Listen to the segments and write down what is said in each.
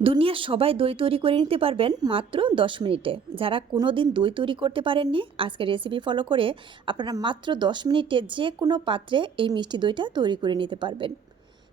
দুনিয়ার সবাই দই তৈরি করে নিতে পারবেন মাত্র দশ মিনিটে। যারা কোনো দিন দই তৈরি করতে পারেননি, আজকের রেসিপি ফলো করে আপনারা মাত্র দশ মিনিটে যে কোনো পাত্রে এই মিষ্টি দইটা তৈরি করে নিতে পারবেন।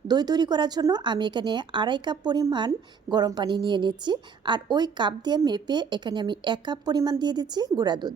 দই তৈরি করার জন্য আমি এখানে আড়াই কাপ পরিমাণ গরম পানি নিয়ে নিচ্ছি আর ওই কাপ দিয়ে মেপে এখানে আমি এক কাপ পরিমাণ দিয়ে দিচ্ছি গুঁড়া দুধ।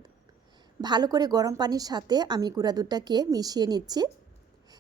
ভালো করে গরম পানির সাথে আমি গুঁড়া দুধটাকে মিশিয়ে নিচ্ছি,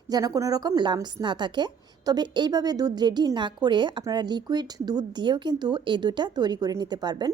যেন কোনো রকম লাম্পস না থাকে। তবে এইভাবে দুধ রেডি না করে আপনারা লিকুইড দুধ দিয়েও কিন্তু এই দুধটা তৈরি করে নিতে পারবেন।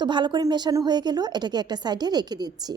তো ভালো করে মেশানো হয়ে গেল, এটাকে একটা সাইডে রেখে দিচ্ছি।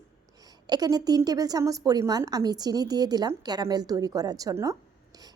এখানে তিন টেবিল চামচ পরিমাণ আমি চিনি দিয়ে দিলাম ক্যারামেল তৈরি করার জন্য।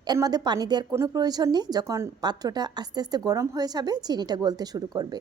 এর মধ্যে পানি দেওয়ার কোনো প্রয়োজন নেই, যখন পাত্রটা আস্তে আস্তে গরম হয়ে যাবে, চিনিটা গলতে শুরু করবে।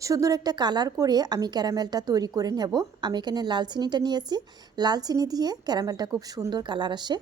সুন্দর একটা কালার করে আমি ক্যারামেলটা তৈরি করে নেব। আমি এখানে লাল চিনিটা নিয়েছি। লাল চিনি দিয়ে ক্যারামেলটা খুব সুন্দর কালার আসে।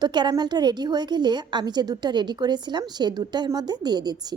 তো ক্যারামেলটা রেডি হয়ে গেলে আমি যে দুধটা রেডি করেছিলাম, সেই দুধটা এর মধ্যে দিয়ে দিচ্ছি।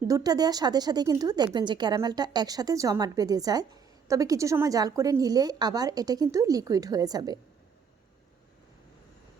দুধটা দেওয়ার সাথে সাথে কিন্তু দেখবেন যে ক্যারামেলটা একসাথে জমাট বেঁধে যায়। তবে কিছু সময় জাল করে নিলেই আবার এটা কিন্তু লিকুইড হয়ে যাবে।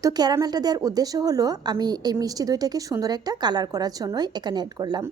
তো ক্যারামেলটা দেওয়ার উদ্দেশ্য হলো, আমি এই মিষ্টি দইটাকে সুন্দর একটা কালার করার জন্যই এখানে অ্যাড করলাম।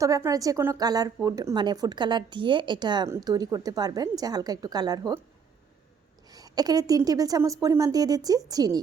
তবে আপনারা যে কোনো কালার ফুড মানে ফুড কালার দিয়ে এটা তৈরি করতে পারবেন, যে হালকা একটু কালার হোক। এখানে তিন টেবিল চামচ পরিমাণ দিয়ে দিচ্ছি চিনি।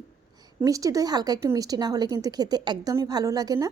মিষ্টি দই হালকা একটু মিষ্টি না হলে কিন্তু খেতে একদমই ভালো লাগে না।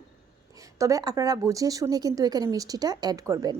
তবে আপনারা বুঝিয়ে শুনে কিন্তু এখানে মিষ্টিটা অ্যাড করবেন।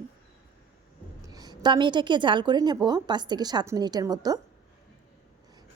তো আমি এটাকে জাল করে নেব পাঁচ থেকে সাত মিনিটের মতো।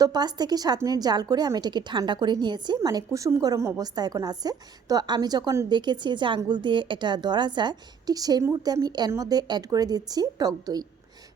তো পাঁচ থেকে সাত মিনিট জাল করে আমি এটাকে ঠান্ডা করে নিয়েছি মানে কুসুম গরম অবস্থা এখন আছে। তো আমি যখন দেখেছি যে আঙ্গুল দিয়ে এটা ধরা যায়, ঠিক সেই মুহূর্তে আমি এর মধ্যে অ্যাড করে দিচ্ছি টক দই।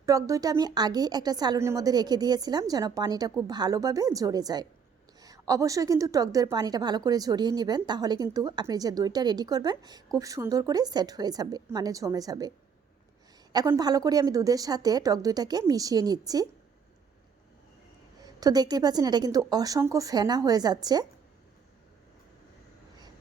টক দইটা আমি আগেই একটা চালনির মধ্যে রেখে দিয়েছিলাম যেন পানিটা খুব ভালোভাবে ঝরে যায়। অবশ্যই কিন্তু টক দইয়ের পানিটা ভালো করে ঝরিয়ে নেবেন, তাহলে কিন্তু আপনি যে দইটা রেডি করবেন, খুব সুন্দর করে সেট হয়ে যাবে মানে জমে যাবে। এখন ভালো করে আমি দুধের সাথে টক দইটাকে মিশিয়ে নিচ্ছি। তো দেখতেই পাচ্ছেন, এটা কিন্তু অসংখ্য ফেনা হয়ে যাচ্ছে।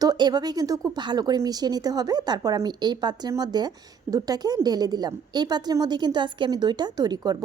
তো এভাবেই কিন্তু খুব ভালো করে মিশিয়ে নিতে হবে। তারপর আমি এই পাত্রের মধ্যে দুধটাকে ঢেলে দিলাম। এই পাত্রের মধ্যে কিন্তু আজকে আমি দইটা তৈরি করব।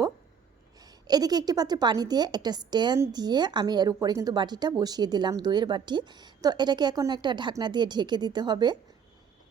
এদিকে একটি পাত্রে পানি দিয়ে একটা স্ট্যান্ড দিয়ে আমি এর উপরে কিন্তু বাটিটা বসিয়ে দিলাম, দইয়ের বাটি। তো এটাকে এখন একটা ঢাকনা দিয়ে ঢেকে দিতে হবে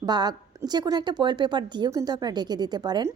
বা যে কোনো একটা পয়েল পেপার দিয়েও কিন্তু আপনারা ঢেকে দিতে পারেন।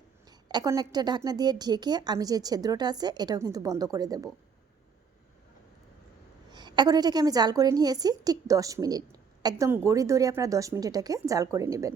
এখন একটা ঢাকনা দিয়ে ঢেকে আমি যে ছিদ্রটা আছে, এটাও কিন্তু বন্ধ করে দেব। এখন এটাকে আমি জাল করে নিয়েছি ঠিক দশ মিনিট। একদম গড়ি ধরে আপনারা দশ মিনিট এটাকে জাল করে নেবেন।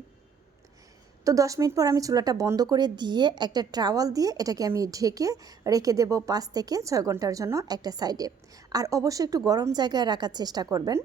তো দশ মিনিট পর আমি চুলাটা বন্ধ করে দিয়ে একটা ট্রাওয়াল দিয়ে এটাকে আমি ঢেকে রেখে দেব পাঁচ থেকে ছয় ঘণ্টার জন্য একটা সাইডে আর অবশ্যই একটু গরম জায়গায় রাখার চেষ্টা করবেন।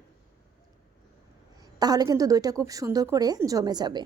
তাহলে কিন্তু দইটা খুব সুন্দর করে জমে যাবে।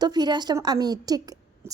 তো ফিরে আসলাম আমি ঠিক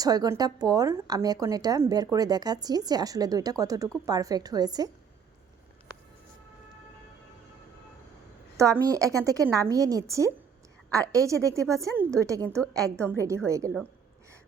ছয় ঘণ্টা পর আমি এখন এটা বের করে দেখাচ্ছি যে আসলে দইটা কতটুকু পারফেক্ট হয়েছে। তো আমি এখান থেকে নামিয়ে নিচ্ছি। আর এই যে দেখতে পাচ্ছেন, দইটা কিন্তু একদম রেডি হয়ে গেল।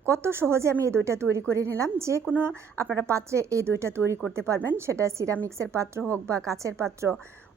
কত সহজে আমি এই দইটা তৈরি করে নিলাম। যে কোনো আপনারা পাত্রে এই দইটা তৈরি করতে পারবেন। সেটা সিরামিক্সের পাত্র হোক বা কাচের পাত্র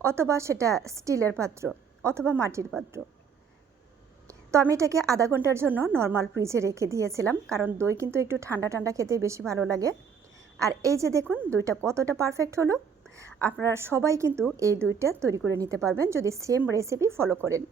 অথবা সেটা স্টিলের পাত্র অথবা মাটির পাত্র। তো আমি এটাকে আধা ঘণ্টার জন্য নর্মাল ফ্রিজে রেখে দিয়েছিলাম। কারণ দই কিন্তু একটু ঠান্ডা ঠান্ডা খেতে বেশি ভালো লাগে। আর এই যে দেখুন, দইটা কতটা পারফেক্ট হলো। আপনারা সবাই কিন্তু এই দইটা তৈরি করে নিতে পারবেন। যদি সেম রেসিপি ফলো করেন।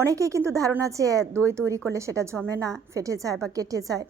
অনেকেই কিন্তু ধারণা যে দই তৈরি করলে সেটা জমে না, ফেটে যায় বা কেটে যায়।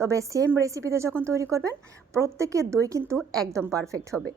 তবে সেম রেসিপিতে যখন তৈরি করবেন, প্রত্যেকের দই কিন্তু একদম পারফেক্ট হবে।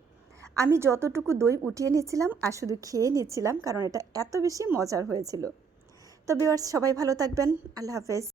আমি যতটুকু দই উঠিয়ে নিচ্ছিলাম আর শুধু খেয়ে নিচ্ছিলাম, কারণ এটা এত বেশি মজার হয়েছিল। তবে বিওয়ার্স সবাই ভালো থাকবেন। আল্লাহ হাফেজ।